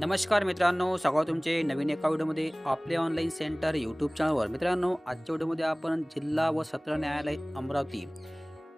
नमस्कार मित्रांनो स्वागत तुमचे नवीन एका व्हिडिओमध्ये. आपले ऑनलाईन सेंटर यूट्यूब चॅनलवर मित्रांनो आजच्या व्हिडिओमध्ये आपण जिल्हा व सत्र न्यायालय अमरावती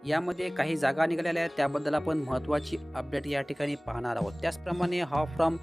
यामध्ये काही जागा निघालेल्या आहेत. त्याबद्दल आपण महत्त्वाची अपडेट या ठिकाणी पाहणार आहोत. त्याचप्रमाणे हा फॉर्म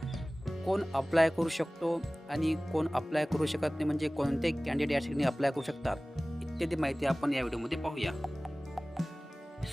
कोण अप्लाय करू शकतो आणि कोण अप्लाय करू शकत नाही म्हणजे कोणते कॅन्डिडेट या ठिकाणी अप्लाय करू शकतात इत्यादी माहिती आपण या व्हिडिओमध्ये पाहूया.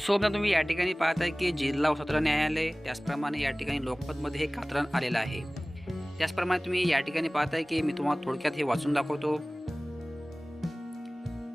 सो मग तुम्ही या ठिकाणी पाहताय की जिल्हा व सत्र न्यायालय त्याचप्रमाणे या ठिकाणी लोकमतमध्ये हे कात्रण आलेलं आहे. त्याचप्रमाणे तुम्ही या ठिकाणी पाहताय की मी तुम्हाला थोडक्यात हे वाचून दाखवतो.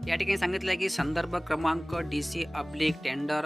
या ठिकाणी सांगितलं आहे की संदर्भ क्रमांक D C public tender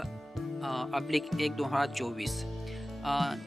public एक दोन हजार चोवीस.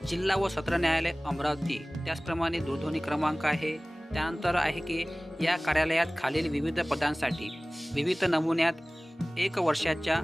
जिल्हा व सत्र न्यायालय अमरावती. त्याचप्रमाणे दूरध्वनी क्रमांक आहे. त्यानंतर आहे की या कार्यालयात खालील विविध पदांसाठी विविध नमुन्यात एक वर्षाच्या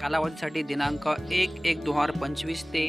कालावधीसाठी दिनांक एक एक दोन हजार पंचवीस ते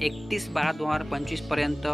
एकतीस बारा दोन हजार पंचवीसपर्यंत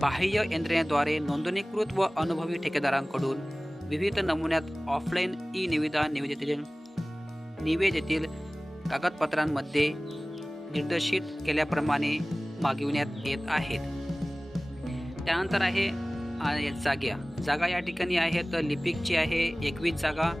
बाह्य यंत्रणेद्वारे नोंदणीकृत व अनुभवी ठेकेदारांकडून विविध नमुन्यात ऑफलाईन ई निविदा निवेदितील निवेदितील कागदपत्रांमध्ये निर्देशित केल्याप्रमाणे मागविण्यात येत आहेत. त्यानंतर आहे जाग्या. जागा जागा या ठिकाणी आहेत लिपिकची आहे एकवीस जागा.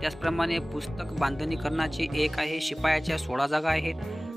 त्याचप्रमाणे पुस्तक बांधणीकरणाची एक आहे शिपायाच्या सोळा जागा आहेत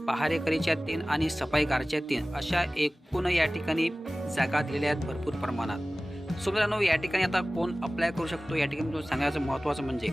पहारेकरीच्या तीन आणि सफाईगारच्या तीन. अशा एकूण या ठिकाणी जागा दिलेल्या आहेत भरपूर प्रमाणात. सो मित्रांनो या ठिकाणी आता कोण अप्लाय करू शकतो? या ठिकाणी तुम्हाला सांगायचं महत्त्वाचं म्हणजे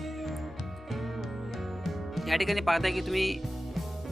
या ठिकाणी पाहताय की तुम्ही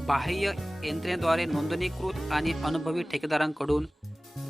बाह्य यंत्रणेद्वारे नोंदणीकृत आणि अनुभवी ठेकेदारांकडून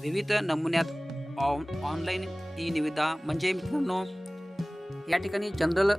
विविध नमुन्यात ऑन ऑनलाईन ई निविदा म्हणजे मित्रांनो या ठिकाणी जनरल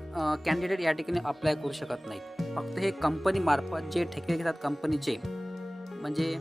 कॅन्डिडेट या ठिकाणी अप्लाय करू शकत नाही फक्त हे कंपनी मार्फत जे ठेके घेतात कंपनीचे म्हणजे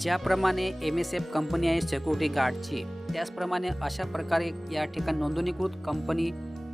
ज्याप्रमाणे एम एस एफ कंपनी आहे सिक्युरिटी गार्डची त्याचप्रमाणे अशा प्रकारे या ठिकाणी नोंदणीकृत कंपनी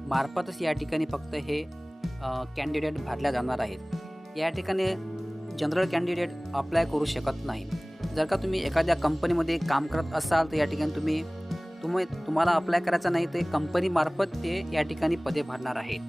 मार्फतच या ठिकाणी फक्त हे कॅन्डिडेट भरल्या जाणार आहेत. या ठिकाणी जनरल कॅन्डिडेट अप्लाय करू शकत नाही. जर का तुम्ही एखाद्या कंपनीमध्ये काम करत असाल तर या ठिकाणी तुम्ही तुम्ही तुम्हाला अप्लाय करायचं नाही ते कंपनीमार्फत ते या ठिकाणी पदे भरणार आहेत.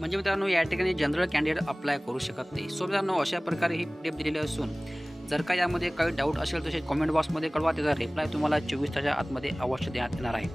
म्हणजे मित्रांनो या ठिकाणी जनरल कॅन्डिडेट अप्लाय करू शकत नाही. सो मित्रांनो अशा प्रकारे ही डेप दिलेली असून जर का यामध्ये काही डाऊट असेल तसे कॉमेंट बॉक्समध्ये कळवा. त्याचा रिप्लाय तुम्हाला चोवीस तासाच्या आतमध्ये अवश्य देण्यात येणार आहे.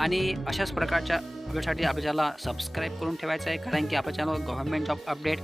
आणि अशाच प्रकारच्या अपडेटसाठी आपल्या चॅनलला सबस्क्राईब करून ठेवायचं आहे कारण की आपल्या चॅनल गव्हर्नमेंट जॉब अपडेट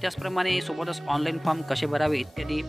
त्याचप्रमाणे सोबतच ऑनलाईन फॉर्म कसे भरावे इत्यादी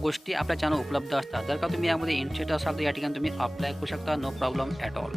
गोष्टी आपल्या चॅनल उपलब्ध असतात. जर का तुम्ही यामध्ये इंटरेस्ट असाल तर या ठिकाणी तुम्ही अप्लाय करू शकता. नो प्रॉब्लेम ॲट ऑल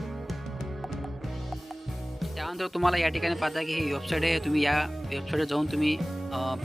त्यानंतर तुम्हाला या ठिकाणी पाहता की ही वेबसाईट आहे. तुम्ही या वेबसाईटवर जाऊन तुम्ही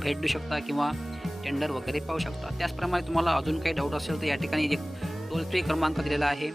भेट देऊ शकता किंवा टेंडर वगैरे पाहू शकता. त्याचप्रमाणे तुम्हाला अजून काही डाऊट असेल तर या ठिकाणी एक टोल फ्री क्रमांक दिलेला आहे.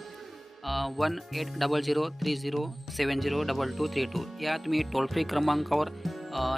One eight double zero three zero seven zero double two three two या तुम्ही टोल फ्री क्रमांकावर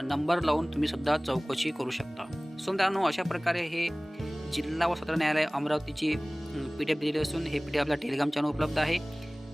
नंबर लावून तुम्हीसुद्धा चौकशी करू शकता. सो मित्रांनो अशा प्रकारे हे जिल्हा व सत्र न्यायालय अमरावतीची पी डी एफ दिलेली असून हे पी डी एफ आपल्या टेलिग्राम चॅनल उपलब्ध आहे.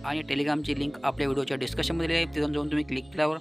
आणि टेलिग्रामची लिंक आपल्या व्हिडिओच्या डिस्कशनमध्ये दिली आहे. तिथून जाऊन तुम्ही क्लिक केल्यावर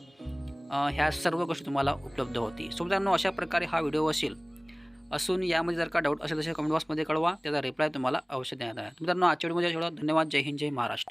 ह्या सर्व गोष्टी तुम्हाला उपलब्ध होती सो मित्रांनो अशा प्रकारे हा व्हिडिओ असेल असून यामध्ये जर का डाऊट असेल तसे कमेंट बॉक्समध्ये कळवा. त्याचा रिप्लाय तुम्हाला अवश्य देण्यात आहे मित्रांनो आजच्या व्हिडिओमध्ये एवढं. धन्यवाद. जय हिंद. जय महाराष्ट्र.